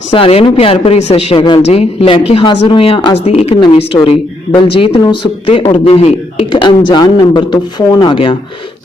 ਸਾਰਿਆਂ ਨੂੰ ਪਿਆਰ ਭਰੀ ਸਤਿ ਸ਼੍ਰੀ ਅਕਾਲ ਜੀ। ਲੈ ਕੇ ਹਾਜ਼ਰ ਹੋਏ ਹਾਂ ਅੱਜ ਦੀ ਇੱਕ ਨਵੀਂ ਸਟੋਰੀ ਬਲਜੀਤ ਨੂੰ ਸੁੱਤੇ ਉੱਠਦੇ ਹੀ ਇੱਕ ਅਣਜਾਣ ਨੰਬਰ ਤੋਂ ਫੋਨ ਆ ਗਿਆ।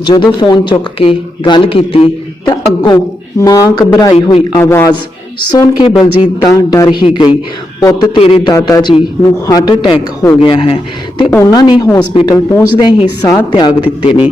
ਜਦੋਂ ਫੋਨ ਚੁੱਕ ਕੇ ਗੱਲ ਕੀਤੀ ਤਾਂ ਅੱਗੋਂ ਮਾਂ ਘਬਰਾਈ ਹੋਈ ਆਵਾਜ਼ ਸੁਣ ਕੇ ਬਲਜੀਤ ਤਾਂ ਡਰ ਹੀ ਗਈ। ਪੁੱਤ, ਤੇਰੇ ਦਾਦਾ ਜੀ ਨੂੰ ਹਾਰਟ ਅਟੈਕ ਹੋ ਗਿਆ ਹੈ ਤੇ ਉਹਨਾਂ ਨੇ ਹਸਪੀਟਲ ਪਹੁੰਚਦਿਆਂ ਹੀ ਸਾਹ ਤਿਆਗ ਦਿੱਤੇ ਨੇ।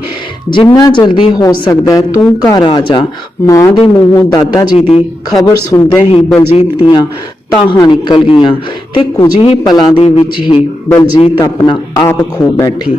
ਜਿੰਨਾ ਜਲਦੀ ਹੋ ਸਕਦਾ ਹੈ, ਤੂੰ ਘਰ ਆ ਜਾ। ਮਾਂ ਦੇ ਮੂੰਹੋਂ ਦਾਦਾ ਜੀ ਦੀ ਖਬਰ ਸੁਣਦਿਆਂ ਹੀ ਬਲਜੀਤ ਦੀਆਂ ਤਾਹਾਂ ਨਿਕਲ ਗਈਆਂ ਤੇ ਕੁਝ ਹੀ ਪਲਾਂ ਦੇ ਵਿੱਚ ਹੀ ਬਲਜੀਤ ਆਪਣਾ ਆਪ ਖੋ ਬੈਠੀ।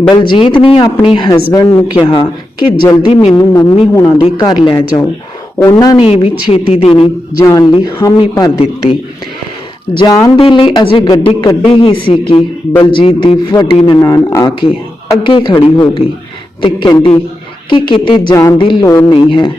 ਬਲਜੀਤ ਨੇ ਆਪਣੇ ਹਸਬੰਡ ਨੂੰ ਕਿਹਾ ਕਿ ਜਲਦੀ ਮੈਨੂੰ ਮੰਮੀ ਹੋਣਾ ਦੇ ਘਰ ਲੈ ਜਾਓ। ਉਹਨਾਂ ਨੇ ਵੀ ਛੇਤੀ ਦੇਣੀ, ਜਾਣ ਲਈ ਹਾਮੀ ਭਰ ਦਿੱਤੀ। ਜਾਣ ਦੇ ਲਈ ਅਜੇ ਗੱਡੀ ਕੱਢੀ ਹੀ ਸੀ ਕਿ ਬਲਜੀਤ ਦੀ ਵੱਡੀ ਨਨਾਣ ਆ ਕੇ ਅੱਗੇ ਖੜੀ ਹੋ ਗਈ ਤੇ ਕਹਿੰਦੀ ਕਿ ਕਿਤੇ ਜਾਣ ਦੀ ਲੋੜ ਨਹੀਂ ਹੈ।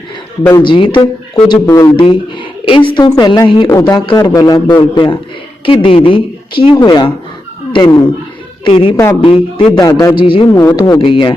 ਬਲਜੀਤ ਕੁਝ ਬੋਲਦੀ, ਇਸ ਤੋਂ ਪਹਿਲਾਂ ਹੀ ਉਹਦਾ ਘਰ ਵਾਲਾ ਬੋਲ ਪਿਆ ਕਿ ਦੀਦੀ, ਕੀ ਹੋਇਆ? ਤੈਨੂੰ, ਤੇਰੀ ਭਾਬੀ ਤੇ ਦਾਦਾ ਜੀ ਦੀ ਮੌਤ ਹੋ ਗਈ ਹੈ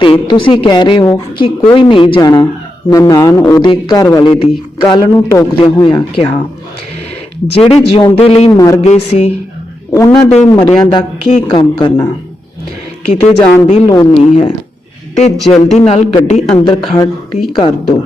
ਤੇ ਤੁਸੀਂ ਕਹਿ ਰਹੇ ਹੋ ਕਿ ਕੋਈ ਨਹੀਂ ਜਾਣਾ। ਨਨਾਨ ਉਹਦੇ ਘਰ ਵਾਲੇ ਦੀ ਕੱਲ ਨੂੰ ਟੋਕਦਿਆਂ ਹੋਇਆਂ ਕਿਹਾ, ਜਿਹੜੇ ਜਿਉਂਦੇ ਲਈ ਮਰ ਗਏ ਸੀ, ਉਹਨਾਂ ਦੇ ਮਰਿਆਂ ਦਾ ਕੀ ਕੰਮ ਕਰਨਾ? ਕਿਤੇ ਜਾਣ ਦੀ ਲੋੜ ਨਹੀਂ ਹੈ। ਤੇ ਜਲਦੀ ਨਾਲ ਗੱਡੀ ਅੰਦਰ ਖੜੀ ਕਰ ਦੋ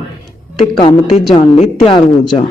ਤੇ ਕੰਮ ਤੇ ਜਾਣ ਲਈ ਤਿਆਰ ਹੋ ਜਾ।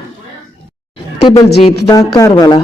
ਤੇ ਬਲਜੀਤ ਦਾ ਘਰ ਵਾਲਾ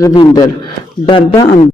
ਰਵਿੰਦਰ ਡਰਦਾ ਅੰਦਰ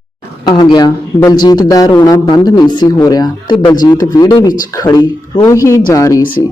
ਆ ਗਿਆ। ਬਲਜੀਤ ਦਾ ਰੋਣਾ ਬੰਦ ਨਹੀਂ ਸੀ ਹੋ ਰਿਹਾ ਤੇ ਬਲਜੀਤ ਵਿਹੜੇ ਵਿੱਚ ਖੜੀ ਰੋ ਹੀ ਜਾ ਰਹੀ ਸੀ।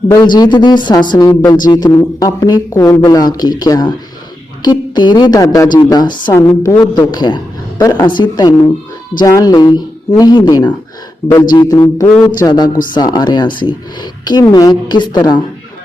ਬਲਜੀਤ ਦੀ ਸੱਸ ਨੇ ਬਲਜੀਤ ਨੂੰ ਆਪਣੇ ਕੋਲ ਬੁਲਾ ਕੇ ਕਿਹਾ ਕਿ ਤੇਰੇ ਦਾਦਾ ਜੀ ਦਾ ਸਾਨੂੰ ਬਹੁਤ ਦੁੱਖ ਹੈ, ਪਰ ਅਸੀਂ ਤੈਨੂੰ ਜਾਣ ਲਈ ਨਹੀਂ ਦੇਣਾ। ਬਲਜੀਤ ਨੂੰ ਬਹੁਤ ਜ਼ਿਆਦਾ ਗੁੱਸਾ ਆ ਰਿਹਾ ਸੀ ਕਿ ਮੈਂ ਕਿਸ ਤਰ੍ਹਾਂ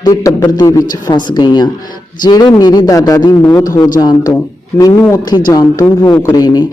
ਦੇ ਟੱਬਰ ਦੇ ਵਿੱਚ ਫਸ ਗਈ ਹਾਂ, ਜਿਹੜੇ ਮੇਰੇ ਦਾਦਾ ਦੀ ਮੌਤ ਹੋ ਜਾਣ ਤੋਂ ਮੈਨੂੰ ਉੱਥੇ ਜਾਣ ਤੋਂ ਰੋਕ ਰਹੇ ਨੇ।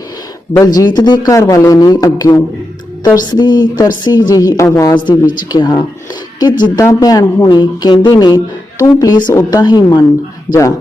ਬਲਜੀਤ ਦੇ ਘਰ ਵਾਲੇ ਨੇ ਅੱਗਿਓਂ ਤਰਸਦੀ ਤਰਸੀ ਜਿਹੀ ਆਵਾਜ਼ ਦੇ ਵਿੱਚ ਕਿਹਾ ਕਿ ਜਿੱਦਾਂ ਭੈਣ ਹੁਣੀ ਕਹਿੰਦੇ ਨੇ, ਤੂੰ ਪਲੀਜ਼ ਉਦਾਂ ਹੀ ਮੰਨ ਜਾ।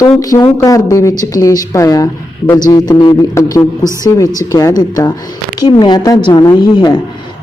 ਤੂੰ ਕਿਉਂ ਘਰ ਦੇ ਵਿੱਚ ਕਲੇਸ਼ ਪਾਇਆ? ਬਲਜੀਤ ਨੇ ਵੀ ਅੱਗੇ ਗੁੱਸੇ ਵਿੱਚ ਕਹਿ ਦਿੱਤਾ ਕਿ ਮੈਂ ਤਾਂ ਜਾਣਾ ਹੀ ਹੈ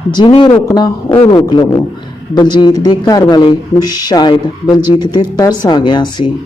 ਜਿਹਨੇ ਰੋਕਣਾ ਉਹ ਰੋਕ ਲਵੋ। ਬਲਜੀਤ ਦੇ ਘਰ ਵਾਲੇ ਨੂੰ ਸ਼ਾਇਦ ਬਲਜੀਤ ਤੇ ਤਰਸ ਆ ਗਿਆ ਸੀ।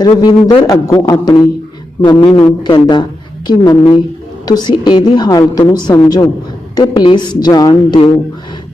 ਰਵਿੰਦਰ ਅੱਗੋਂ ਆਪਣੀ ਮੰਮੀ ਨੂੰ ਕਹਿੰਦਾ ਕਿ ਮੰਮੀ, ਤੁਸੀਂ ਇਹਦੀ ਹਾਲਤ ਨੂੰ ਸਮਝੋ। ਤੇ ਪਲੀਜ਼ ਜਾਣ ਦਿਓ।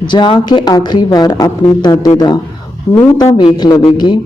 ਜਾ ਕੇ ਆਖਰੀ ਵਾਰ ਆਪਣੇ ਦਾਦੇ ਦਾ ਮੂੰਹ ਤਾਂ ਵੇਖ ਲਵੇਗੀ।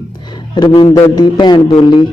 ਰਵਿੰਦਰ ਦੀ ਭੈਣ ਬੋਲੀ,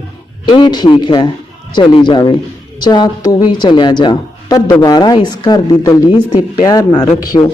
ਇਹ ਠੀਕ ਹੈ, ਚਲੀ ਜਾਵੇ। ਚਾ ਤੂੰ ਵੀ ਚਲਿਆ ਜਾ। ਪਰ ਦੁਬਾਰਾ ਇਸ ਘਰ ਦੀ ਦਲੀਜ਼ ਤੇ ਪਿਆਰ ਨਾ ਰੱਖਿਓ।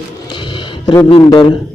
ਰਵਿੰਦਰ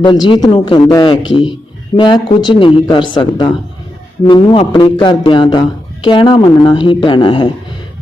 ਬਲਜੀਤ ਨੂੰ ਕਹਿੰਦਾ ਹੈ ਕਿ ਮੈਂ ਕੁਝ ਨਹੀਂ ਕਰ ਸਕਦਾ। ਮੈਨੂੰ ਆਪਣੇ ਘਰਦਿਆਂ ਦਾ ਕਹਿਣਾ ਮੰਨਣਾ ਹੀ ਪੈਣਾ ਹੈ।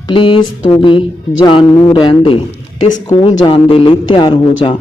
ਪਲੀਜ਼, ਤੂੰ ਵੀ ਜਾਨ ਨੂੰ ਰਹਿਣ ਦੇ। ਤੇ ਸਕੂਲ ਜਾਣ ਦੇ ਲਈ ਤਿਆਰ ਹੋ ਜਾ।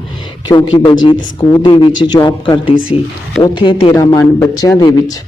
ਕਿਉਂਕਿ ਬਲਜੀਤ ਸਕੂਲ ਦੇ ਵਿੱਚ ਜੌਬ ਕਰਦੀ ਸੀ, ਉੱਥੇ ਤੇਰਾ ਮਨ ਬੱਚਿਆਂ ਦੇ ਵਿੱਚ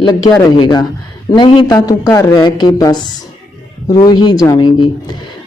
ਲੱਗਿਆ ਰਹੇਗਾ। ਨਹੀਂ ਤਾਂ ਤੂੰ ਘਰ ਰਹਿ ਕੇ ਬਸ ਰੋ ਹੀ ਜਾਵੇਂਗੀ।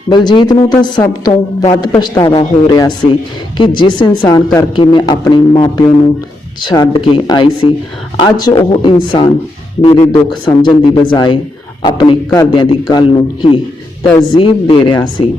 ਬਲਜੀਤ ਨੂੰ ਤਾਂ ਸਭ ਤੋਂ ਵੱਧ ਪਛਤਾਵਾ ਹੋ ਰਿਹਾ ਸੀ ਕਿ ਜਿਸ ਇਨਸਾਨ ਕਰਕੇ ਮੈਂ ਆਪਣੇ ਮਾਪਿਆਂ ਨੂੰ ਛੱਡ ਕੇ ਆਈ ਸੀ, ਅੱਜ ਉਹ ਇਨਸਾਨ ਮੇਰੇ ਦੁੱਖ ਸਮਝਣ ਦੀ ਬਜਾਏ ਆਪਣੇ ਘਰਦਿਆਂ ਦੀ ਗੱਲ ਨੂੰ ਹੀ ਤਰਜੀਹ ਦੇ ਰਿਹਾ ਸੀ।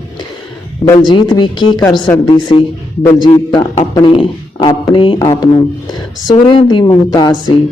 ਬਲਜੀਤ ਵੀ ਕੀ ਕਰ ਸਕਦੀ ਸੀ? ਬਲਜੀਤ ਤਾਂ ਆਪਣੇ ਆਪਣੇ ਆਪ ਨੂੰ ਸੋਹਰਿਆਂ ਦੀ ਮੁਹਤਾਜ ਸੀ।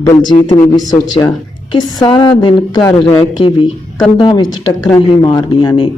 ਬਲਜੀਤ ਨੇ ਵੀ ਸੋਚਿਆ ਕਿ ਸਾਰਾ ਦਿਨ ਘਰ ਰਹਿ ਕੇ ਵੀ ਕੰਧਾਂ ਵਿੱਚ ਟੱਕਰਾਂ ਹੀ ਮਾਰਦੀਆਂ ਨੇ।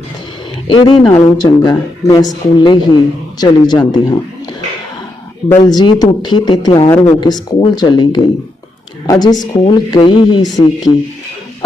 ਇਹਦੇ ਨਾਲੋਂ ਚੰਗਾ ਮੈਂ ਸਕੂਲੇ ਹੀ ਚਲੀ ਜਾਂਦੀ ਹਾਂ। ਬਲਜੀਤ ਉੱਠੀ ਤੇ ਤਿਆਰ ਹੋ ਕੇ ਸਕੂਲ ਚਲੀ ਗਈ। ਅਜੇ ਸਕੂਲ ਗਈ ਹੀ ਸੀ ਕਿ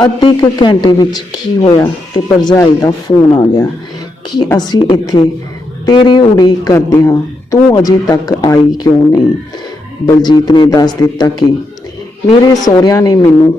ਅੱਧੇ ਕੁ ਘੰਟੇ ਵਿੱਚ ਕੀ ਹੋਇਆ ਤੇ ਭਰਜਾਈ ਦਾ ਫੋਨ ਆ ਗਿਆ। ਕਿ ਅਸੀਂ ਇੱਥੇ ਤੇਰੀ ਉਡੀਕ ਕਰਦੇ ਹਾਂ। ਤੂੰ ਅਜੇ ਤੱਕ ਆਈ ਕਿਉਂ ਨਹੀਂ? ਬਲਜੀਤ ਨੇ ਦੱਸ ਦਿੱਤਾ ਕਿ ਮੇਰੇ ਸਹੁਰਿਆਂ ਨੇ ਮੈਨੂੰ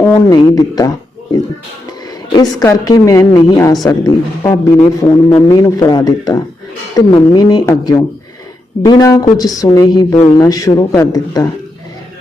ਆਉਣ ਨਹੀਂ ਦਿੱਤਾ। ਇਸ ਕਰਕੇ ਮੈਂ ਨਹੀਂ ਆ ਸਕਦੀ। ਭਾਬੀ ਨੇ ਫੋਨ ਮੰਮੀ ਨੂੰ ਫੜਾ ਦਿੱਤਾ ਤੇ ਮੰਮੀ ਨੇ ਅੱਗਿਓਂ ਬਿਨਾਂ ਕੁਝ ਸੁਣੇ ਹੀ ਬੋਲਣਾ ਸ਼ੁਰੂ ਕਰ ਦਿੱਤਾ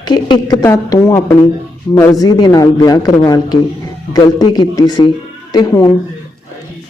ਕਿ ਇੱਕ ਤਾਂ ਤੂੰ ਆਪਣੀ ਮਰਜ਼ੀ ਦੇ ਨਾਲ ਵਿਆਹ ਕਰਵਾ ਕੇ ਗਲਤੀ ਕੀਤੀ ਸੀ ਤੇ ਹੁਣ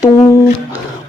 ਤੂੰ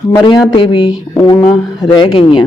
ਮਰਿਆਂ ਤੇ ਵੀ ਆਉਣਾ ਰਹਿ ਗਈ ਆ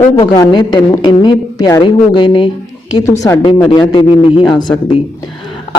ਉਹ ਬਗਾਨੇ ਤੈਨੂੰ ਇੰਨੇ ਪਿਆਰੇ ਹੋ ਗਏ ਨੇ ਕਿ ਤੂੰ ਸਾਡੇ ਮਰਿਆਂ ਤੇ ਵੀ ਨਹੀਂ ਆ ਸਕਦੀ।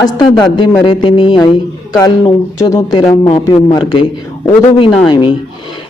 ਅੱਜ ਤਾਂ ਦਾਦੇ ਮਰੇ ਤੇ ਨਹੀਂ ਆਈ, ਕੱਲ ਨੂੰ ਜਦੋਂ ਤੇਰਾ ਮਾਪਿਓ ਮਰ ਗਏ, ਉਦੋਂ ਵੀ ਨਾ ਆਵੀਂ।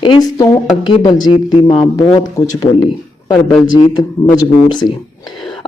ਇਸ ਤੋਂ ਅੱਗੇ ਬਲਜੀਤ ਦੀ ਮਾਂ ਬਹੁਤ ਕੁਝ ਬੋਲੀ, ਪਰ ਬਲਜੀਤ ਮਜਬੂਰ ਸੀ।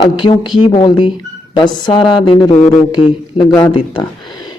ਅੱਗਿਓਂ ਕੀ ਬੋਲਦੀ? ਬਸ ਸਾਰਾ ਦਿਨ ਰੋ ਰੋ ਕੇ ਲੰਘਾ ਦਿੱਤਾ।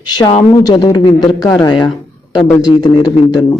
ਸ਼ਾਮ ਨੂੰ ਜਦੋਂ ਰਵਿੰਦਰ ਘਰ ਆਇਆ ਤਾਂ ਬਲਜੀਤ ਨੇ ਰਵਿੰਦਰ ਨੂੰ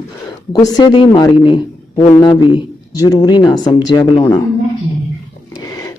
ਗੁੱਸੇ ਦੀ ਮਾਰੀ ਨੇ ਬੋਲਣਾ ਵੀ ਜ਼ਰੂਰੀ ਨਾ ਸਮਝਿਆ ਬੁਲਾਉਣਾ।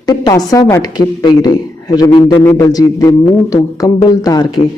ਤੇ ਪਾਸਾ ਵੱਟ ਕੇ ਪਈ ਰਹੀ। ਰਵਿੰਦਰ ਨੇ ਬਲਜੀਤ ਦੇ ਮੂੰਹ ਤੋਂ ਕੰਬਲ ਤਾਰ ਕੇ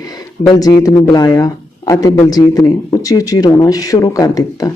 ਬਲਜੀਤ ਨੂੰ ਬੁਲਾਇਆ ਅਤੇ ਬਲਜੀਤ ਨੇ ਉੱਚੀ ਉੱਚੀ ਰੋਣਾ ਸ਼ੁਰੂ ਕਰ ਦਿੱਤਾ।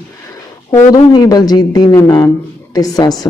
ਉਦੋਂ ਹੀ ਬਲਜੀਤ ਦੀ ਨਨਾਣ ਤੇ ਸੱਸ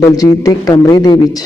ਬਲਜੀਤ ਦੇ ਕਮਰੇ ਦੇ ਵਿੱਚ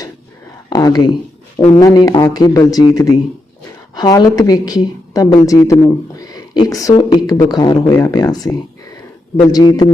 ਆ ਗਈ। ਉਹਨਾਂ ਨੇ ਆ ਕੇ ਬਲਜੀਤ ਦੀ ਹਾਲਤ ਵੇਖੀ ਤਾਂ ਬਲਜੀਤ ਨੂੰ 101 ਬੁਖਾਰ ਹੋਇਆ ਪਿਆ ਸੀ। ਬਲਜੀਤ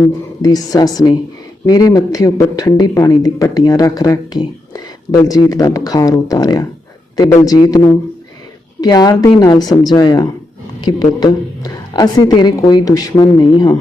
ਦੀ ਸੱਸ ਨੇ ਮੇਰੇ ਮੱਥੇ ਉੱਪਰ ਠੰਡੀ ਪਾਣੀ ਦੀ ਪੱਟੀਆਂ ਰੱਖ ਰੱਖ ਕੇ ਬਲਜੀਤ ਦਾ ਬੁਖਾਰ ਉਤਾਰਿਆ ਤੇ ਬਲਜੀਤ ਨੂੰ ਪਿਆਰ ਦੇ ਨਾਲ ਸਮਝਾਇਆ ਕਿ ਪੁੱਤ, ਅਸੀਂ ਤੇਰੇ ਕੋਈ ਦੁਸ਼ਮਣ ਨਹੀਂ ਹਾਂ।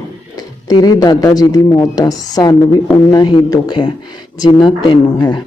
ਤੇਰੇ ਦਾਦਾ ਜੀ ਦੀ ਮੌਤ ਦਾ ਸਾਨੂੰ ਵੀ ਉਨਾ ਹੀ ਦੁੱਖ ਹੈ ਜਿੰਨਾ ਤੈਨੂੰ ਹੈ।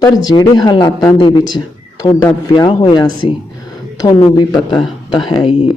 ਪਰ ਜਿਹੜੇ ਹਾਲਾਤਾਂ ਦੇ ਵਿੱਚ ਤੁਹਾਡਾ ਵਿਆਹ ਹੋਇਆ ਸੀ, ਤੁਹਾਨੂੰ ਵੀ ਪਤਾ ਤਾਂ ਹੈ ਹੀ।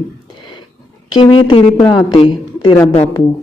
ਕਿਵੇਂ ਤੇਰੇ ਭਰਾ ਤੇ ਤੇਰਾ ਬਾਪੂ,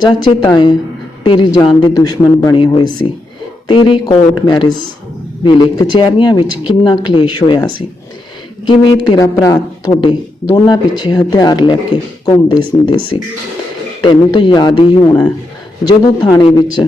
ਚਾਚੇ, ਤਾਏ, ਤੇਰੀ ਜਾਨ ਦੇ ਦੁਸ਼ਮਣ ਬਣੇ ਹੋਏ ਸੀ। ਤੇਰੀ ਕੋਰਟ ਮੈਰਿਜ ਵੇਲੇ ਕਚਹਿਰੀਆਂ ਵਿੱਚ ਕਿੰਨਾ ਕਲੇਸ਼ ਹੋਇਆ ਸੀ। ਕਿਵੇਂ ਤੇਰਾ ਭਰਾ ਤੁਹਾਡੇ ਦੋਨਾਂ ਪਿੱਛੇ ਹਥਿਆਰ ਲੈ ਕੇ ਘੁੰਮਦੇ ਹੁੰਦੇ ਸੀ। ਤੈਨੂੰ ਤਾਂ ਯਾਦ ਹੀ ਹੋਣਾ ਜਦੋਂ ਥਾਣੇ ਵਿੱਚ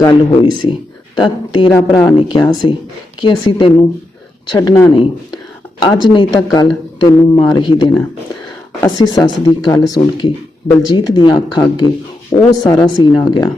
ਗੱਲ ਹੋਈ ਸੀ, ਤਾਂ ਤੇਰਾ ਭਰਾ ਨੇ ਕਿਹਾ ਸੀ ਕਿ ਅਸੀਂ ਤੈਨੂੰ ਛੱਡਣਾ ਨਹੀਂ। ਅੱਜ ਨਹੀਂ ਤਾਂ ਕੱਲ ਤੈਨੂੰ ਮਾਰ ਹੀ ਦੇਣਾ। ਅਸੀਂ ਸੱਸ ਦੀ ਗੱਲ ਸੁਣ ਕੇ ਬਲਜੀਤ ਦੀਆਂ ਅੱਖਾਂ ਅੱਗੇ ਉਹ ਸਾਰਾ ਸੀਨ ਆ ਗਿਆ।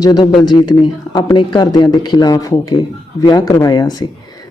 ਜਦੋਂ ਬਲਜੀਤ ਨੇ ਆਪਣੇ ਘਰਦਿਆਂ ਦੇ ਖਿਲਾਫ ਹੋ ਕੇ ਵਿਆਹ ਕਰਵਾਇਆ ਸੀ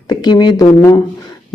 ਤੇ ਕਿਵੇਂ ਦੋਨਾਂ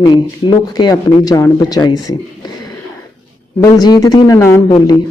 ਨੇ ਲੁੱਕ ਕੇ ਆਪਣੀ ਜਾਨ ਬਚਾਈ ਸੀ। ਬਲਜੀਤ ਦੀ ਨਨਾਣ ਬੋਲੀ,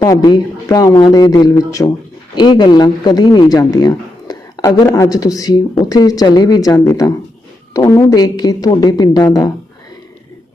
ਭਾਬੀ, ਭਰਾਵਾਂ ਦੇ ਦਿਲ ਵਿੱਚੋਂ ਇਹ ਗੱਲਾਂ ਕਦੀ ਨਹੀਂ ਜਾਂਦੀਆਂ। ਅਗਰ ਅੱਜ ਤੁਸੀਂ ਉੱਥੇ ਚਲੇ ਵੀ ਜਾਂਦੇ ਤਾਂ ਤੁਹਾਨੂੰ ਦੇਖ ਕੇ ਤੁਹਾਡੇ ਪਿੰਡਾਂ ਦਾ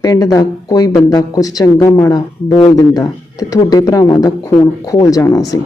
ਪਿੰਡ ਦਾ ਕੋਈ ਬੰਦਾ ਕੁਝ ਚੰਗਾ ਮਾੜਾ ਬੋਲ ਦਿੰਦਾ ਤੇ ਤੁਹਾਡੇ ਭਰਾਵਾਂ ਦਾ ਖੂਨ ਖੋਲ ਜਾਣਾ ਸੀ।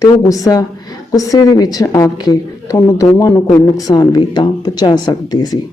ਤੇ ਉਹ ਗੁੱਸਾ, ਗੁੱਸੇ ਦੇ ਵਿੱਚ ਆ ਕੇ ਤੁਹਾਨੂੰ ਦੋਵਾਂ ਨੂੰ ਕੋਈ ਨੁਕਸਾਨ ਵੀ ਤਾਂ ਪਹੁੰਚਾ ਸਕਦੇ ਸੀ।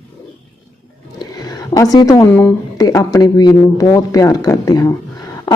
ਅਸੀਂ ਤੁਹਾਨੂੰ ਤੇ ਆਪਣੇ ਵੀਰ ਨੂੰ ਬਹੁਤ ਪਿਆਰ ਕਰਦੇ ਹਾਂ।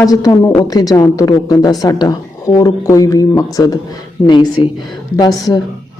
ਅੱਜ ਤੁਹਾਨੂੰ ਉੱਥੇ ਜਾਣ ਤੋਂ ਰੋਕਣ ਦਾ ਸਾਡਾ ਹੋਰ ਕੋਈ ਵੀ ਮਕਸਦ ਨਹੀਂ ਸੀ। ਬਸ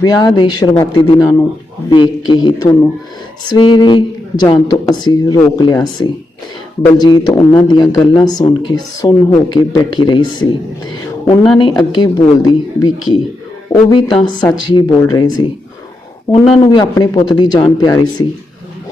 ਵਿਆਹ ਦੇ ਸ਼ੁਰੂਆਤੀ ਦਿਨਾਂ ਨੂੰ ਵੇਖ ਕੇ ਹੀ ਤੁਹਾਨੂੰ ਸਵੇਰੇ ਜਾਣ ਤੋਂ ਅਸੀਂ ਰੋਕ ਲਿਆ ਸੀ। ਬਲਜੀਤ ਉਹਨਾਂ ਦੀਆਂ ਗੱਲਾਂ ਸੁਣ ਕੇ ਸੁੰਨ ਹੋ ਕੇ ਬੈਠੀ ਰਹੀ ਸੀ। ਉਹਨਾਂ ਨੇ ਅੱਗੇ ਬੋਲਦੀ ਵੀ ਕੀ, ਉਹ ਵੀ ਤਾਂ ਸੱਚ ਹੀ ਬੋਲ ਰਹੇ ਸੀ। ਉਹਨਾਂ ਨੂੰ ਵੀ ਆਪਣੇ ਪੁੱਤ ਦੀ ਜਾਨ ਪਿਆਰੀ ਸੀ।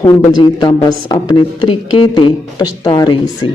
ਹੁਣ ਬਲਜੀਤ ਤਾਂ ਬਸ ਆਪਣੇ ਤਰੀਕੇ ਤੇ ਪਛਤਾ ਰਹੀ ਸੀ,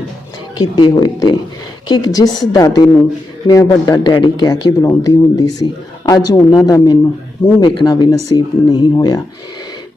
ਕੀਤੇ ਹੋਏ ਤੇ। ਕਿ ਜਿਸ ਦਾਦੇ ਨੂੰ ਮੈਂ ਵੱਡਾ ਡੈਡੀ ਕਹਿ ਕੇ ਬੁਲਾਉਂਦੀ ਹੁੰਦੀ ਸੀ, ਅੱਜ ਉਹਨਾਂ ਦਾ ਮੈਨੂੰ ਮੂੰਹ ਵੇਖਣਾ ਵੀ ਨਸੀਬ ਨਹੀਂ ਹੋਇਆ।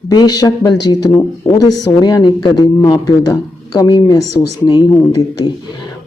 ਬੇਸ਼ੱਕ ਬਲਜੀਤ ਨੂੰ ਉਹਦੇ ਸਹੁਰਿਆਂ ਨੇ ਕਦੇ ਮਾਪਿਓ ਦਾ ਕਮੀ ਮਹਿਸੂਸ ਨਹੀਂ ਹੋਣ ਦਿੱਤੀ,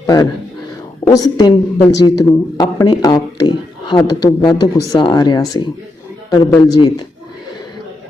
ਪਰ ਉਸ ਦਿਨ ਬਲਜੀਤ ਨੂੰ ਆਪਣੇ ਆਪ ਤੇ ਹੱਦ ਤੋਂ ਵੱਧ ਗੁੱਸਾ ਆ ਰਿਹਾ ਸੀ। ਪਰ ਬਲਜੀਤ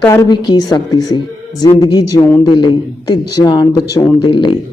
ਕਰ ਵੀ ਕੀ ਸਕਦੀ ਸੀ? ਜ਼ਿੰਦਗੀ ਜਿਉਣ ਦੇ ਲਈ ਤੇ ਜਾਨ ਬਚਾਉਣ ਦੇ ਲਈ।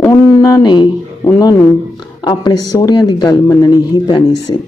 ਉਹਨਾਂ ਨੇ, ਉਹਨਾਂ ਨੂੰ ਆਪਣੇ ਸਹੁਰਿਆਂ ਦੀ ਗੱਲ ਮੰਨਣੀ ਹੀ ਪੈਣੀ ਸੀ।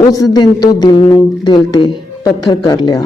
ਉਸ ਦਿਨ ਤੋਂ ਦਿਲ ਨੂੰ ਦਿਲ ਤੇ ਪੱਥਰ ਕਰ ਲਿਆ।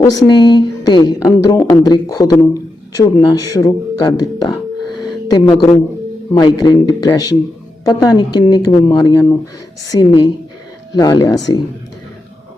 ਉਸਨੇ ਤੇ ਅੰਦਰੋਂ ਅੰਦਰੀ ਖੁਦ ਨੂੰ ਝੁਰਨਾ ਸ਼ੁਰੂ ਕਰ ਦਿੱਤਾ ਤੇ ਮਗਰੋਂ ਮਾਈਗ੍ਰੇਨ ਡਿਪਰੈਸ਼ਨ ਪਤਾ ਨਹੀਂ ਕਿੰਨੇ ਕੁ ਬਿਮਾਰੀਆਂ ਨੂੰ ਸੀਨੇ ਲਾ ਲਿਆ ਸੀ।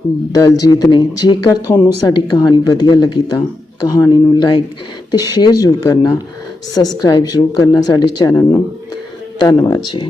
ਦਲਜੀਤ ਨੇ, ਜੇਕਰ ਤੁਹਾਨੂੰ ਸਾਡੀ ਕਹਾਣੀ ਵਧੀਆ ਲੱਗੀ ਤਾਂ ਕਹਾਣੀ ਨੂੰ ਲਾਈਕ ਤੇ ਸ਼ੇਅਰ ਜ਼ਰੂਰ ਕਰਨਾ ਸਬਸਕ੍ਰਾਈਬ ਜ਼ਰੂਰ ਕਰਨਾ ਸਾਡੇ ਚੈਨਲ ਨੂੰ। ਧੰਨਵਾਦ ਜੀ।